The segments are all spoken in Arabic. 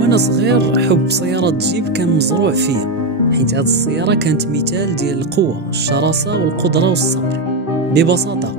وأنا صغير حب سيارة جيب كان مزروع فيا حيت هاد السيارة كانت مثال ديال القوة الشراسة والقدرة والصبر. ببساطة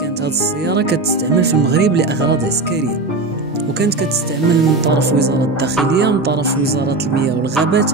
كانت هاد السيارة كتستعمل في المغرب لأغراض عسكرية وكانت كتستعمل من طرف وزارة الداخلية من طرف وزارة المياه والغابات.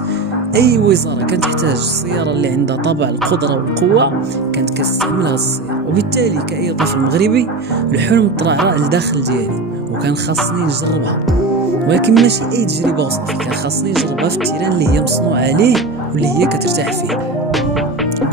أي وزارة كانت تحتاج السيارة اللي عندها طابع القدرة والقوة كانت كتستعمل هاد السيارة. وبالتالي كأي طفل مغربي الحلم طرع لداخل ديالي وكان خاصني نجربها. ولكن ماشي أي تجربة وصافي كان خاصني نجربها في التيران اللي هي مصنوعة عليه واللي هي كترتاح فيه.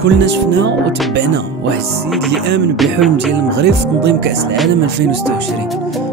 كلنا شفنا وتبعنا واحد السيد اللي آمن بالحلم ديال المغرب في تنظيم كأس العالم 2026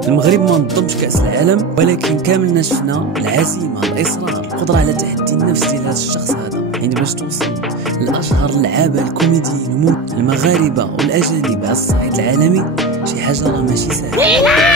المغرب ما نظمش كأس العالم ولكن كاملنا شفنا العزيمة الإصرار القدرة على تحدي النفس ديال هذا الشخص هذا. يعني باش توصل لاشهر اللعابه الكوميديين المغاربة والأجانب على الصعيد العالمي شي حاجة راه ماشي سهلة.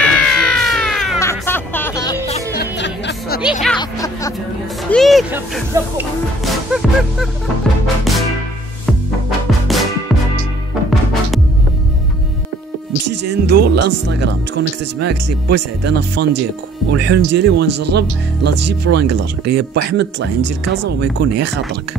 مشيت عندو الانستغرام. تكونكتت معاه قلت ليه خويا سعد أنا fan ديالك والحلم ديالي هو نجرب la Jeep Wrangler قال لي با أحمد طلع عندي لكازا وما يكون غي خاطرك.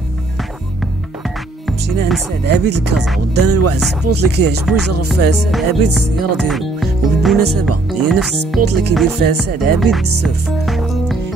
مشينا عند سعد عبيد لكازا ودانا لواحد ال spot اللي كيعجبو يجرب فيها سعد عبيد السياره ديالو. وبالمناسبه هي نفس ال spot اللي كيدير فيها سعد عبيد ال surf.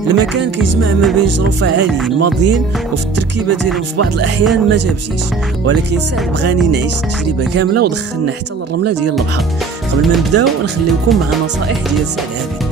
المكان كيجمع ما بين جروفة عاليين ماضيين وفي التركيبة ديالهم في بعض الأحيان ما جابتيش ولكن سعد بغاني نعيش التجربة كاملة ودخلنا حتى للرملة ديال البحر. قبل ما نبداو نخليكم مع نصائح ديال سعد عبيد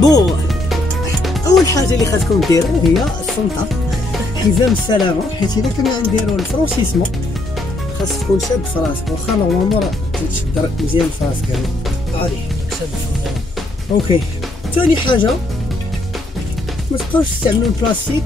bon أول حاجة اللي خاصكم ديروا هي السمطة حزام السلامة حيت إلا كنا نديروا ال franchissement خاص تكون شاد في راسك واخا normalement راه تشد مزيان في راسك. عليه شاد في OK. ثاني حاجة ما تبقاوش تستعملوا البلاستيك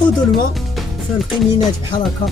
خذوا الماء في القنينات بحال هكا.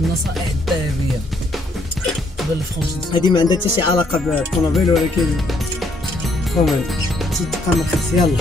النصائح الذهبية قبل ال franchissement هذه ما عندها حتى شي علاقة بالطوموبيل ولكن comment تبقى مرخص يلا.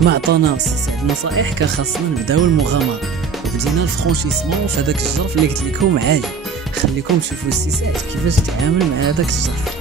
ما عطانا نصائح كان خاصنا نبداو المغامرة. وبدينا ال franchissement في هذاك الجرف اللي قلت لكم عالي خليكم تشوفوا السي سعد كيفاش تعامل مع هذاك الجرف.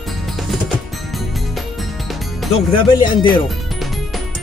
donc دابا اللي غنديرو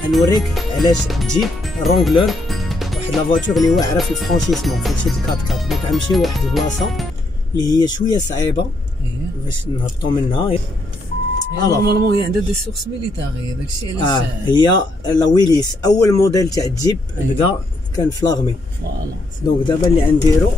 غنوريك علاش الجيب ال Wrangler واحد la voiture اللي واعره في ال franchissement في هادشي ال quatre-quatre. donc غنمشيو لواحد البلاصة اللي هي شوية صعيبة إيه. باش نهبطوا منها. normalement هي عندها des sources militaires داكشي آه علاش هي la Willys أول موديل تاع الجيب بدا كان ف l'armée. Voilà. donc دابا اللي غنديرو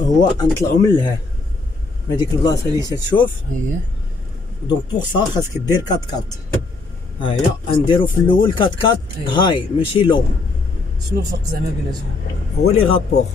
هو غنطلعو من لهيه هذيك البلاصة اللي تتشوف إيه donc pour ça خاصك دير كات كات ها هي غنديرو في الأول quatre-quatre. high ماشي low شنو الفرق زعما بيناتهم هو les rapports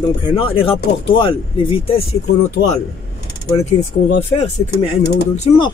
donc هنا les rapports طوال les vitesses يكونوا طوال ولكن ce qu'on va faire c'est que ملي غنهودو لتما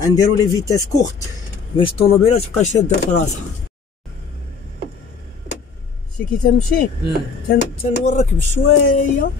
غنديرو les vitesses courtes باش الطوموبيله تبقى شاده في راسها شي كي تمشي آه تن تنورك بشوية.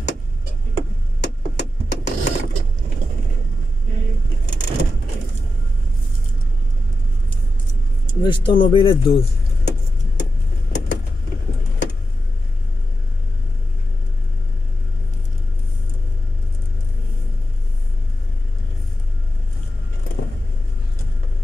باش الطوموبيله تدوز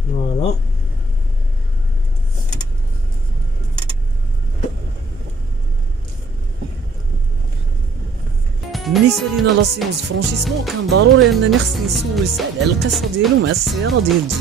Voilà ملي سالينا la séance franchissement كان ضروري انني خصني نسول سعد على القصة ديالو مع السيارة ديال الجيب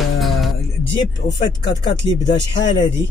آه، الجيب وفات كات كات اللي بدا شحال هادي؟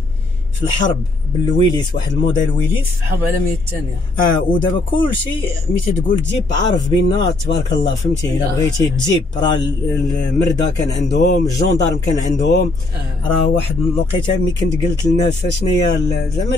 في الحرب. بال Willys واحد الموديل Willys الحرب العالميه الثانية آه ودابا كلشي ملي تقول جيب عارف بينا تبارك الله فهمتي إلا آه. بغيتي الجيب راه ال- المرده كان عندهم ال gendarmes كان عندهم آه. راه واحد الوقيته ملي كنت قلت للناس شنو هي زعما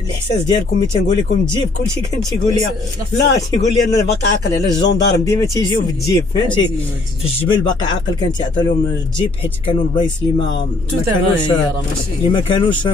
الإحساس ديالكم ملي تنقول لكم الجيب كلشي كان تيقول لي لا تيقول لي أنا باقي عاقل على ال gendarmes ديما تيجيو بالجيب فهمتي. في الجبل باقي عاقل كان تيعطي لهم الجيب حيت كانوا البلايص اللي ما ما كانوش اللي ما كانوش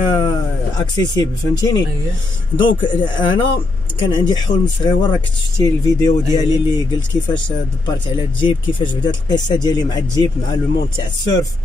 accessibles فهمتيني donc أنا كان عندي حلم صغير. راك شفتي الفيديو ديالي اللي قلت كيفاش دبرت على الجيب كيفاش بدات القصة ديالي مع الجيب مع le monde تاع ال surf؟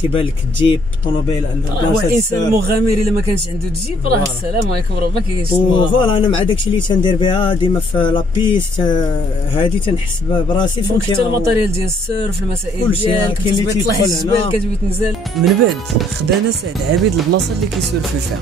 تيبان لك الجيب طوموبيل هو إنسان مغامر إلا ما كانش عنده الجيب راه السلام عليكم راه ما كاينش voilà أنا مع داكشي اللي تندير بها ديما في la piste هادي تنحس براسي donc حتى ال matériel ديال ال surf المسائل ديالك كتبغي تطلع الجبال كتبغي تنزل. من بعد خدانا سعد عبيد البلاصة اللي كيسيرفي فيها.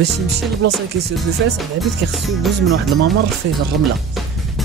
باش يمشي للبلاصه اللي كيسيرفي فيها سعد عبيد كيخصو يدوز من واحد الممر فيه الرملة.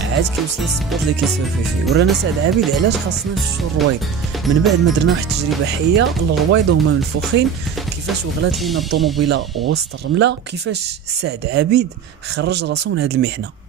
عاد كيوصل لل spot اللي كيسيرفي فيه. ورانا سعد عبيد علاش خاصنا نمشيو الرويض؟ من بعد ما درنا واحد التجربة حية الرويض هما منفوخين كيفاش وغلات لينا الطوموبيلة وسط الرملة؟ كيفاش سعد عبيد خرج راسو من هاد المحنة؟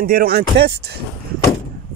نديرو ان تيست.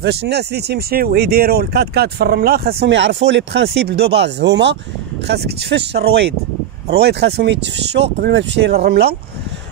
باش الناس اللي تيمشيو يديروا الكات كات في الرملة خاصهم يعرفوا les principes de base. هما خاصك تفش الرويد. الرويد خاصهم يتفشوا قبل ما تمشي للرملة.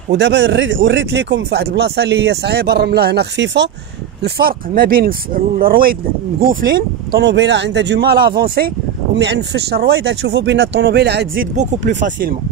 ودابا وريت لكم في واحد البلاصة اللي هي صعيبة الرملة هنا خفيفة. الفرق ما بين الرويد مقوفلين الطوموبيلة عندها du mal à avancer وملي نفش الرويد تشوفوا بين الطوموبيلة عاد تزيد beaucoup plus facilement.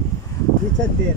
اللي تدير.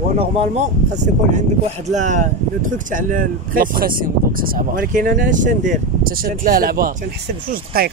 و normalement خاص يكون عندك واحد le truc تاع la pression donc صعبه ولكن أنا اش ندير؟ تشد لها العبار. تنحسب جوج دقائق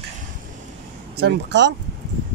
تنبقى.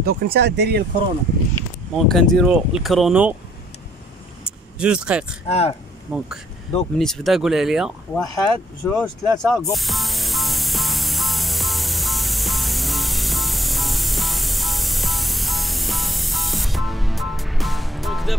donc انت دير لي ال chrono donc كنديرو ال chrono جوج دقائق آه. donc donc منين تبدا قولها ليا. واحد جوج ثلاثة جو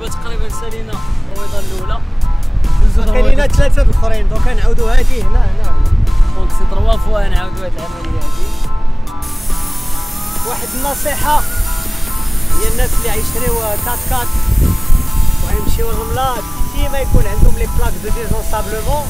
دابا تقريبا سالينا الرويضة الأولى. كاينين ثلاثة الاخرين donc نعاودوا هذه هنا هنا. دونك سي تروا فوا نعاودوا هذه العملية هذه واحد النصيحة هي الناس اللي غيشريو كات كات وغيمشيو الرمله ديما يكون عندهم les plaques de désensablement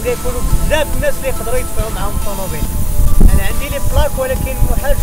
ولا يكونوا بزاف الناس اللي يقدروا يدفعوا معاهم الطوموبيل أنا عندي les plaques ولكن محال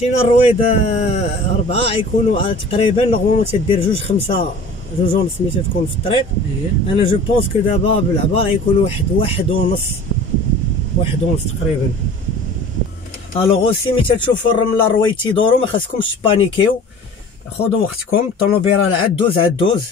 مشينا الرويضه أربعة يكونوا تقريبا normalement تدير جوج خمسة جوج ونص ملي تكون في الطريق. إيه. أنا je pense que دابا بالعبار يكون واحد واحد ونص واحد ونص تقريبا. alors aussi ملي تشوفوا الرمله الرويد تيدورو ما خاصكمش تبانيكيو. خذوا وقتكم الطوموبيله عاد دوز عاد دوز.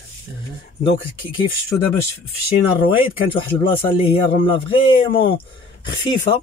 donc كيف شفتوا دابا فشينا الرويد كانت واحد البلاصة اللي هي الرملة vraiment خفيفة.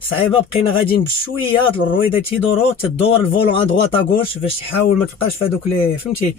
صعيبة بقينا غاديين بشوية الرويدة تيدورو تدور ال volant à gauche باش تحاول ما تبقاش في هذوك les فهمتي؟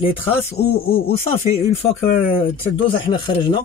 les traces وصافي une fois تدوز حنا خرجنا.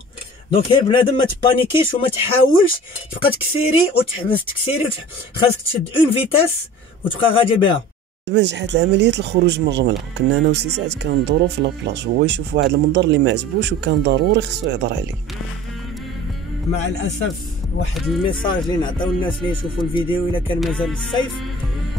donc غير بنادم ما تبانيكيش وما تحاولش تبقى تكسيري وتحبس تكسيري خاصك تشد une vitesse وتبقى غادي بها. دابا نجحت العملية الخروج من الرملة. كنا أنا وسي سعد كندورو في la plage هو يشوف واحد المنظر اللي ما عجبوش وكان ضروري خصو يهضر عليه. مع الأسف واحد ال message اللي نعطيو الناس اللي يشوفوا الفيديو إلا كان مازال الصيف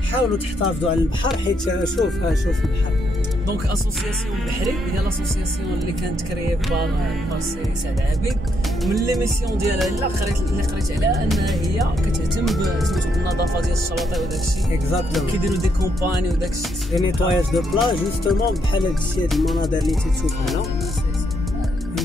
حاولوا تحتفظوا على البحر حيت شوف ها شوف البحر. donc association بحري هي l'association اللي كانت créée par سي سعد عبيد ومن les missions ديالها لا قريت اللي قريت عليها انها هي كتهتم بالنظافة ديال الشواطئ وداك الشيء. exactement كيديروا des campagnes وداك الشيء. les nettoyages de plages justement بحال هاد الشيء هاد المناظر اللي تتشوف هنا.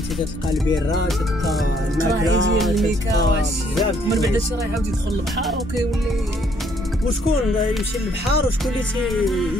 فهمتي تلقى البيرة تلقى الماكله ديال الميكا من بعد هادشي راه يعاود يدخل للبحر وكيولي وشكون يمشي للبحر؟ وشكون اللي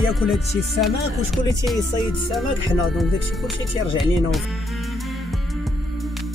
تياكل هادشي السمك؟ وشكون اللي تيصيد السمك؟ حنا donc داكشي كلشي تيرجع لينا.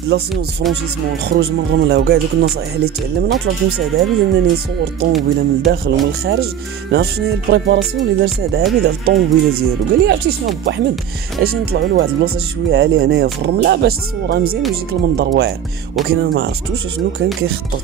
لا séance franchissement الخروج من الرمله وكاع دوك النصائح اللي تعلمنا طلبت من سعد عابد انني نصور الطوموبيله من الداخل ومن الخارج. نعرف شنو هي ال préparation اللي دار سعد عابد على الطوموبيلة ديالو. قال لي عرفتي شنو أبو أحمد؟ اش نطلعوا لواحد البلاصة شوية عالية هنايا في الرملة باش تصورها مزيان ويجيك المنظر واعر. ولكن أنا ما عرفتوش شنو كان كيخطط.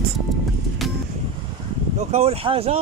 donc أول حاجة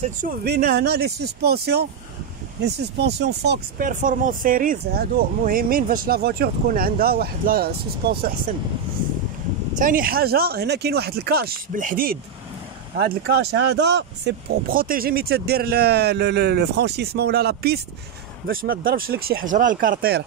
تتشوف بينا هنا les suspensions les suspensions Fox Performance Series هادو مهمين باش la voiture تكون عندها واحد la suspension احسن ثاني حاجة هنا كاين واحد ال cache بالحديد هاد ال cache هذا c'est pour protéger ملي تدير le franchissement ولا la piste باش ما تضربش لك شي حجره ال carter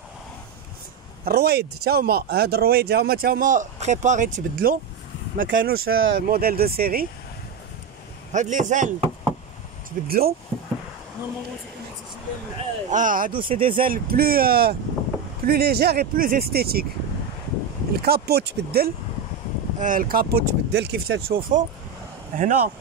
الرويد تا هما هاد الرويد هما تا هما préparés تبدلوا ما كانوش modèle de série هاد les ailes تبدلوا normalement تكون تيجي معاه آه هادو c'est des ailes plus آه، plus légères et plus esthétiques ال capot تبدل آه، ال capot تبدل كيف تشوفوا هنا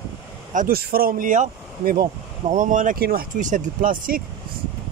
هادو شفروهم ليا mais bon normalement أنا كاين واحد تويسه د البلاستيك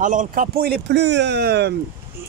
alors ال capot il est plus euh,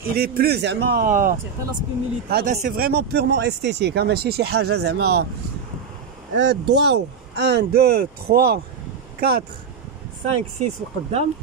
il est plus زعما تعطي l'aspect militaire هذا c'est vraiment purement esthétique ماشي شي حاجة زعما آه، ضواو 1 2 3 4 5 6 القدام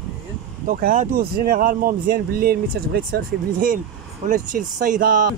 donc هادو généralement مزيان بالليل ملي تتبغي تسيرفي بالليل ولا تمشي للصيده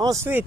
انسويت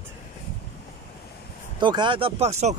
دونك هذا بارشوك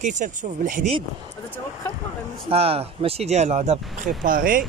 كي تشوف بالحديد. هذا تا هو بريباري ماشي. آه ماشي ديالها. هذا بريباري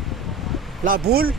لا بول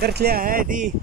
درت ليها هادي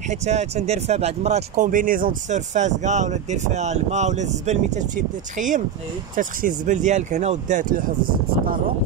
حيت تندير فيها بعض المرات الكومبينيزون السيرفاس كاع ولا دير فيها الماء ولا الزبل ملي تمشي تخيم إيه. تتخشي الزبل ديالك هنا وداه تلوحو في الطارو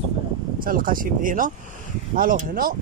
تلقى شي مدينه الوغ هنا.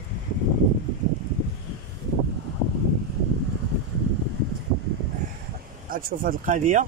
غتشوف هاد القضية.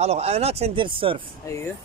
alors أنا تندير ال surf. اييه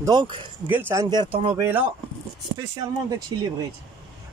donc قلت غندير طوموبيلة spécialement داكشي اللي بغيت.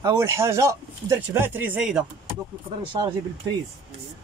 أول حاجة درت batterie زايدة. donc نقدر نشارجي بال prise.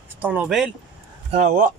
في الطوموبيل. ها هو.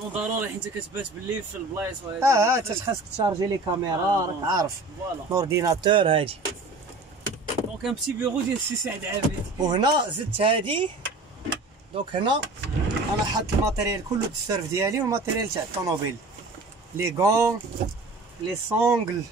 وضروري حيت كتبات بالليل في البلايص وهذا ها ها تخاصك تشارجي les caméras راك عارف. voilà. ال ordinateur هادي. donc un petit bureau ديال السي سعد عابد وهنا زدت هادي. donc هنا أنا حاط ال matériel كله د ال surf ديالي وال matériel تاع الطوموبيل. les gants les sangles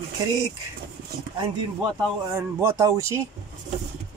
الكريك. عندي نبواطا نبواطاوتي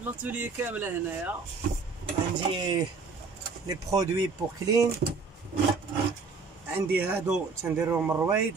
l'atelier كاملة هنايا. عندي les produits pour clean. عندي هادو تنديرهم الرويد.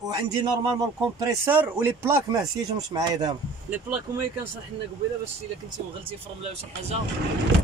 وعندي normalement ال compresseur و les plaques ما نسيتهمش معايا دابا. les plaques هما اللي كنشرح لنا قبيلة باش إلا كنتي مغلتي في رملة وشي حاجة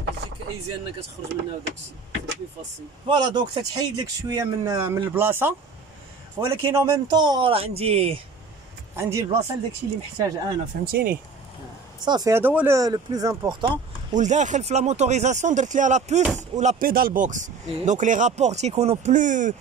تجيك easy أنك تخرج منها وداك الشيء voilà donc تتحيد لك شوية من من البلاصة. ولكن au même temps راه عندي عندي البلاصة لداكشي اللي محتاج أنا فهمتيني؟ صافي هذا هو le plus important والداخل في la motorisation درت ليها la boost و la pedal box. إيه. donc les rapports تيكونوا plus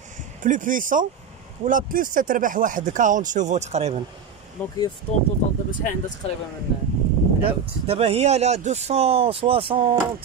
plus puissant و la boost تتربح واحد 40 chevaux تقريبا. donc هي في طون total دابا شحال عندها تقريبا من دابا- دابا هي على 270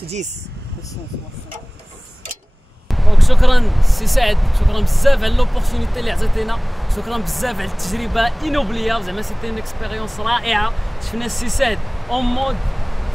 donc شكرا سي سعد. شكرا بزاف على l'opportunité اللي عطيتينا. شكرا بزاف على التجربة inoubliable زعما c'était une expérience رائعة. شفنا السي سعد en mode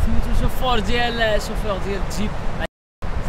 سميتو شوفور ديال شوفور ديال الجيب.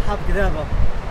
صحابك دابا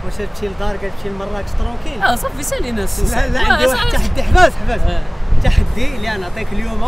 واش تمشي لدار؟ كتمشي لمراكش tranquille آه صافي سالينا لا لا عندي آه، واحد. التحدي حباس حباس. آه. التحدي اللي أنا نعطيك اليوم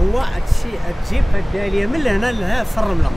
هو هادشي هاد الدالية من لهنا لها في الرملة.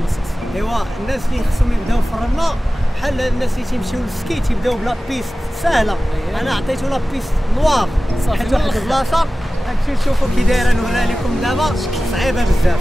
أيوا الناس اللي خصهم يبداو في الرملة بحال الناس اللي تيمشيو لل ski تيبداو ب la piste؟ سهلة. أييه. أنا عطيتو la piste noire. حيت واحد. البلاصة. هادشي شوفوا كي دايرة نوريها لكم دابا. صعيبة بزاف.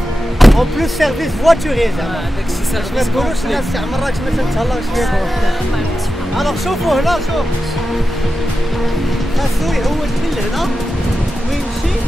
en plus service voiturier زعما. آه، داك الشيء باش ما service تقولوش الناس تاع مراكش ما تتهلاوش فيكم alors شوفوا هنا شوف خاصو يعود من لهنا ويمشي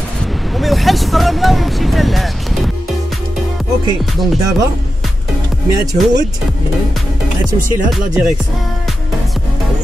وما يوحلش في الرمله ويمشي حتى لهنا OK donc دابا ملي تهود غتمشي لهاد la direction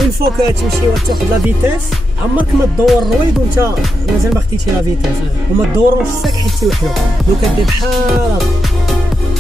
une fois que تمشي وتاخذ la vitesse عمرك ما تدور الرويد وانت مازال ما خديتي la vitesse وما تدورهمش الساك حيت تيوحلو لو كدير بحال هكا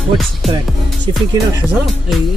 وتشد الطريق شي فين كاينة الحجرة؟ إي.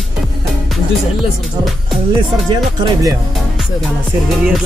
ندوز على اليسار اليسار ديالها قريب ليها. يلا سير دير لي هاد.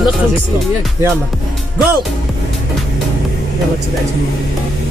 يلا جو يلا. تبع تما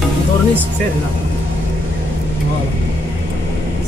ما دورنيش سير هنا.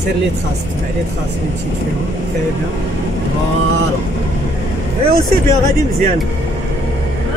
سير les traces تبع les traces اللي مشيت فيهم très bien voilà. ايوا c'est bien غادي مزيان.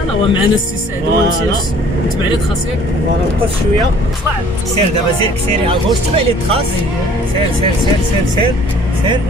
أنا هو معنا السي سعد هو voilà. مشي نتبع les traces voilà وقف شوية. طلع. سير دابا سير سيري على gauche تبع les traces. سير سير سير سير سير سير.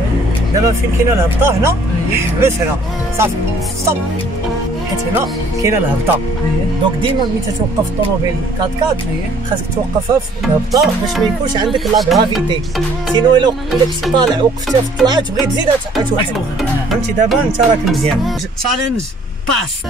دابا فين كاينة الهبطة هنا؟ حبس هنا. صافي. stop حيت هنا كاينة الهبطه. donc ديما ملي تتوقف الطوموبيل 4 4 خاصك توقفها في الهبطه باش ما يكونش عندك la gravité. sinon إلا الشيء طالع وقفتها في الطلعة تبغي تزيد غتوقف فهمتي دابا؟ أنت راك مزيان. challenge parce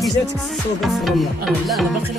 que جاتك السوق في الرمله آه، لا أنا باقي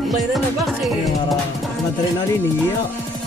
والله إلا أنا باقي. راه الأدرينالين هي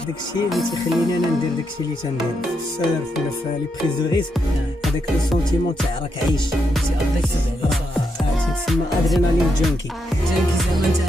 داكشي اللي تيخليني أنا ندير داكشي اللي تندير. في ال surf ولا في les prises de risque هذاك le sentiment تاع راك عايش. تسمى adrenaline junkie. junkie زعما انت.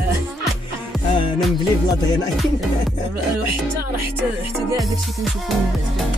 آه، أنا مبلي ب l'adrénaline حتى راه حتى حتى كاع داكشي كنشوفو من بعد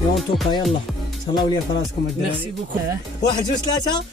زعما en tout cas يلا تهلاو ليا في راسكم الدراري merci beaucoup واحد جوج ثلاثة.